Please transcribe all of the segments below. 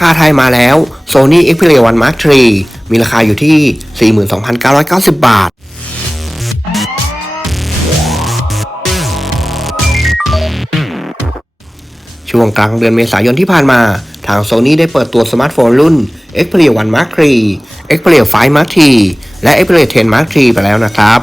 ค่าไทยมาแล้ว Sony Xperia 1 Mark III มีราคาอยู่ที่ 42,990 บาท ช่วงกลางเดือนเมษายนที่ผ่านมา ทาง Sony ได้เปิดตัวสมาร์ทโฟนรุ่น Xperia 1 Mark III Xperia 5 Mark III และ Xperia 10 Mark III ไปแล้วนะครับ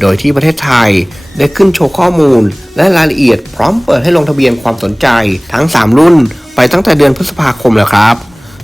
โดยที่ประเทศไทยได้ขึ้นโชว์ข้อมูลและรายละเอียดพร้อมเปิดให้ลงทะเบียนความสนใจทั้ง 3 รุ่น ไปตั้งแต่เดือนพฤษภาคมแล้วครับ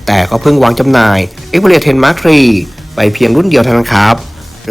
แต่ก็เพิ่งวางจำหน่าย Xperia 10 Mark III ไปเพียงรุ่นเดียวเท่านั้นครับ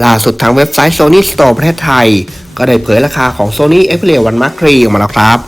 ล่าสุดทางเว็บไซต์ Sony Store ประเทศไทย ก็ได้เผยราคาของ Sony Xperia 1 Mark III ออกมาแล้วครับ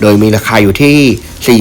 โดยมีราคาอยู่ที่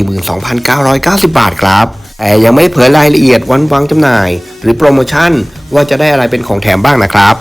42,990 บาทครับแต่ยังไม่เผยรายละเอียดวันวางจำหน่าย หรือโปรโมชั่นว่าจะได้อะไรเป็นของแถมบ้างนะครับ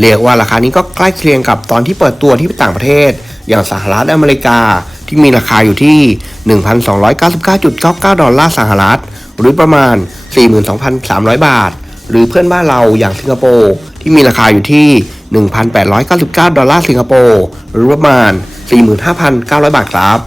เรียกว่าราคานี้ก็ใกล้เคียงกับตอนที่เปิดตัวที่ต่างประเทศ อย่างสหรัฐอเมริกา ที่มีราคาอยู่ที่ 1,299.99 ดอลลาร์สหรัฐ หรือประมาณ 42,300 บาท หรือเพื่อนบ้านเราอย่างสิงคโปร์ที่มีราคาอยู่ที่ 1,899 ดอลลาร์สิงคโปร์หรือประมาณ 45,900 บาทครับ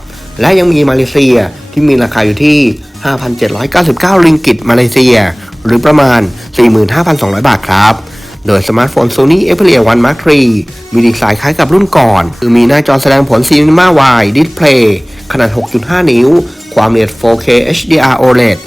และยังมีมาเลเซียที่มีราคาอยู่ที่ 5,799 ริงกิตมาเลเซีย หรือประมาณ 45,200 บาทครับ โดยสมาร์ทโฟน Sony Xperia 1 Mark III มีดีไซน์คล้ายกับรุ่นก่อน คือมีหน้าจอแสดงผล Cinema Wide Display ขนาด 6.5 นิ้ว ความละเอียด 4K HDR OLED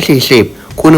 3,840คูณ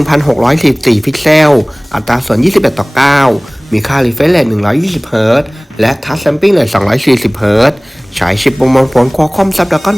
1,644 พิกเซล อัตราส่วน 21 ต่อ 9 มีค่า refresh rate 120เฮิรตซ์และ touch sampling rate 240เฮิรตซ์ใช้ชิปประมวลผล Qualcomm Snapdragon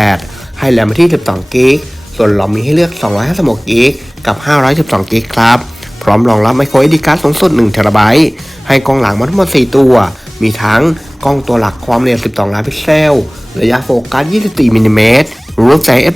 888 ให้แรมที่ 12 กิก ส่วนรอมมีให้เลือก 256 กิก กับ 512 กิกครับ พร้อมรองรับ micro SD card สูงสุด1เทราไบต์ให้กล้องหลังมาทั้งหมด 4 ตัว มีทั้งกล้องตัวหลักความละเอียด12 ล้านพิกเซล ระยะโฟกัส 24มิลลิเมตรรูปแสง f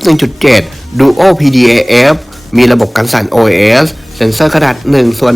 1.7 Duo PDAF มีระบบกันสั่น OIS เซ็นเซอร์ขนาด1ส่วน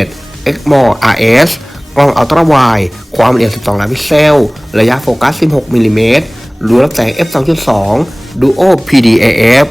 1.7 XMOR RS กล้องอัลตร้าไวด์ความละเอียด 12 ล้านพิกเซล ระยะโฟกัส 16 มิลลิเมตรรูรับแสง f 2.2 Duo PDAF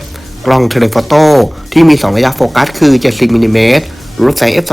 กล้องเทเลโฟโต้ที่มี 2 ระยะโฟกัสคือ 70มิลลิเมตร รูรับแสง f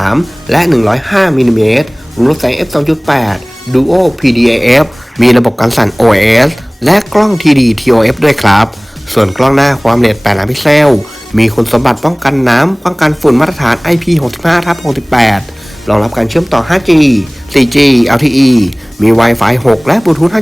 2.3 และ 105มิลลิเมตรรูรับแสง f 2.8 Duo PDAF มีระบบกันสั่น OIS และกล้อง TD TOF ด้วยครับ ส่วนกล้องหน้าความละเอียด8ล้านพิกเซล มีคุณสมบัติป้องกันน้ำป้องกันฝุ่นมาตรฐาน IP65 ทับ68รองรับการเชื่อมต่อ 5G 4G LTE มี Wi-Fi 6 และ Bluetooth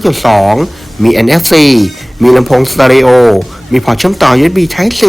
5.2 มี NFC มีลำโพงสเตอริโอ มีพอร์ตเชื่อมต่อ USB Type C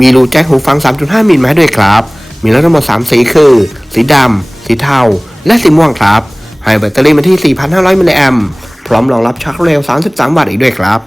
มีรูแจ็คหูฟัง 3.5 มิลมาให้ด้วยครับ มีรถทั้งหมด 3 สีคือ สีดำ สีเทา และสีม่วงครับให้แบตเตอรี่มาที่ 4,500 มิลลิแอมป์พร้อมรองรับชาร์จเร็ว 33 วัตต์อีกด้วยครับ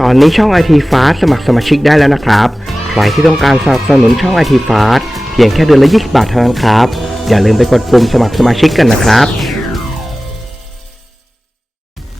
ตอนนี้ช่อง IT Fast สมัครสมาชิกได้แล้วนะครับ ใครที่ต้องการสนับสนุนช่อง IT Fast เพียงแค่เดือนละ 20 บาทเท่านั้นครับ อย่าลืมไปกดปุ่มสมัครสมาชิกกันนะครับ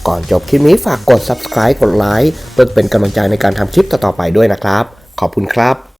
ก่อนจบคลิปนี้ฝากกด subscribe กดไลค์เพื่อเป็นกำลังใจในการทำคลิปต่อๆไปด้วยนะครับ ขอบคุณครับ